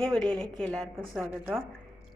പുതിയ വീഡിയോയിലേക്ക് എല്ലാവർക്കും സ്വാഗതം.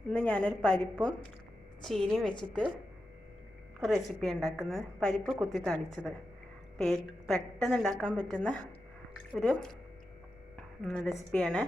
ഇന്ന് ഞാനൊരു പരിപ്പും ചീനിയും വെച്ചിട്ട് റെസിപ്പി ഉണ്ടാക്കുന്നത്. പരിപ്പ് കുത്തി തളിച്ചത്. പെട്ടെന്ന് ഉണ്ടാക്കാൻ പറ്റുന്ന ഒരു റെസിപ്പിയാണ്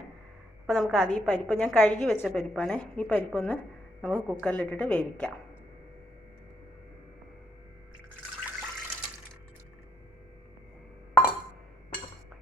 അപ്പോൾ നമുക്ക് ആദ്യം ഈ പരിപ്പ് ഞാൻ കഴുകി വെച്ച പരിപ്പാണ്. ഈ പരിപ്പൊന്ന് നമുക്ക് കുക്കറിലിട്ടിട്ട് വേവിക്കാം.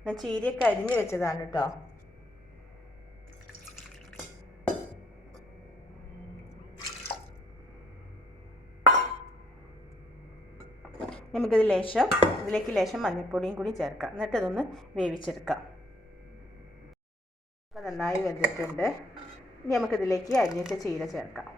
ഞാൻ ചീരയൊക്കെ അരിഞ്ഞ് വെച്ചതാണ് കേട്ടോ നമുക്കിത് ലേശം ഇതിലേക്ക് ലേശം മഞ്ഞൾപ്പൊടിയും കൂടി ചേർക്കാം. എന്നിട്ട് ഇതൊന്ന് വേവിച്ചെടുക്കാം. അപ്പോൾ നന്നായി വെന്തിട്ടുണ്ട്. ഇനി നമുക്കിതിലേക്ക് അരിഞ്ഞിട്ട് ചീര ചേർക്കാം.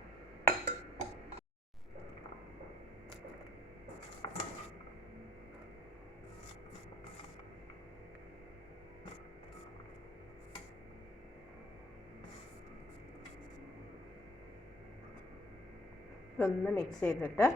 ഇതൊന്ന് മിക്സ് ചെയ്തിട്ട്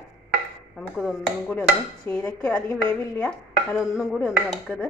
നമുക്കിതൊന്നും കൂടി ഒന്ന് ചീരയ്ക്ക് അധികം വേവില്ല. അതൊന്നും കൂടി ഒന്ന് നമുക്കിത്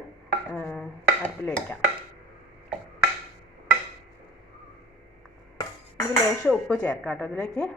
അടുപ്പിൽ വയ്ക്കാം ഇത് ലേശം ഉപ്പ് ചേർക്കാം കേട്ടോ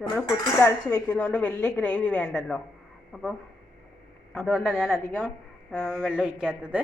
നമ്മൾ കുത്തി തളിച്ച് വെക്കുന്നതുകൊണ്ട് വലിയ ഗ്രേവി വേണ്ടല്ലോ. അപ്പോൾ അതുകൊണ്ടാണ് ഞാൻ അധികം വെള്ളം ഒഴിക്കാത്തത്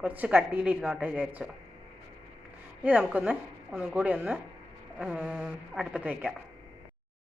കുറച്ച് കട്ടിയിലിരുന്നോട്ടെ വിചാരിച്ചു. ഇനി നമുക്കൊന്ന് ഒന്നും കൂടി ഒന്ന് അടുപ്പത്ത് വയ്ക്കാം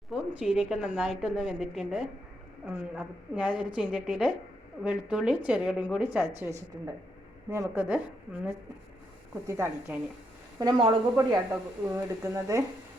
ഉപ്പും ചീരയൊക്കെ നന്നായിട്ടൊന്ന് വെന്തിട്ടുണ്ട്. ഞാൻ ഒരു ചീഞ്ചട്ടിയിൽ വെളുത്തുള്ളി ചെറിയുള്ളിയും കൂടി ചതച്ച് വെച്ചിട്ടുണ്ട്. ഇനി നമുക്കത് ഒന്ന് കുത്തി തളിക്കാൻ പിന്നെ മുളക് പൊടിയാട്ടോ എടുക്കുന്നത്.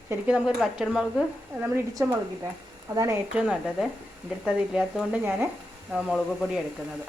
ശരിക്കും നമുക്കൊരു വറ്റൽമുളക് നമ്മൾ ഇടിച്ച മുളകില്ലേ? അതാണ് ഏറ്റവും നല്ലത്. എന്റെ അടുത്ത് അത് ഇല്ലാത്തതുകൊണ്ട് ഞാൻ മുളക് പൊടി എടുക്കുന്നത്.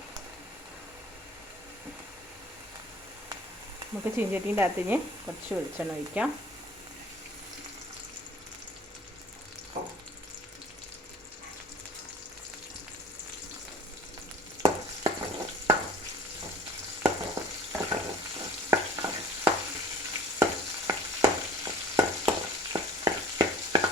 നമുക്ക് ചീഞ്ചട്ടീന്റെ അകത്തിന് കുറച്ച് വെളിച്ചെണ്ണ ഒഴിക്കാം.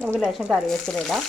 നമുക്ക് ലേശം കറിവേപ്പില ഇടാം.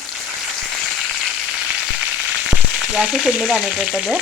ഗ്യാസ് സിമ്മിലാണ് ഇട്ടിട്ടത്.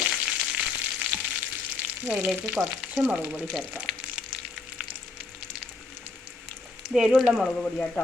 അതിലേക്ക് കുറച്ച് മുളക് പൊടി ചേർക്കാം. ഇത് മുളക് പൊടി കേട്ടോ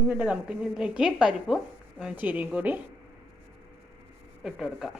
എന്നിട്ട് നമുക്ക് ഇതിലേക്ക് പരിപ്പും ചീരയും കൂടി ഇട്ട് കൊടുക്കാം.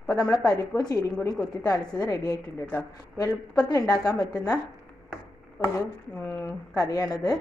അപ്പോൾ നമ്മൾ പരിപ്പും ചീരയും കൂടി കൊത്തി തളിച്ചത് റെഡി ആയിട്ടുണ്ട് കേട്ടോ. എളുപ്പത്തിൽ ഉണ്ടാക്കാൻ പറ്റുന്ന ഒരു കറിയാണിത്.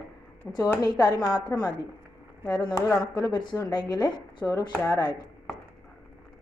ചോറിന് ഈ കറി മാത്രം മതി. വേറെ ഒന്നും ഉണക്കൽ പൊരിച്ചതുണ്ടെങ്കിൽ ചോറ് ഉഷാറായി.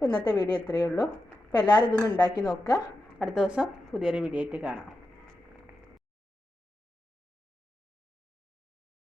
ഇന്നത്തെ വീഡിയോ ഇത്രയേ ഉള്ളൂ. അപ്പോൾ എല്ലാവരും ഇതൊന്നും ഉണ്ടാക്കി നോക്കുക. അടുത്ത ദിവസം പുതിയൊരു വീഡിയോ ആയിട്ട് കാണാം.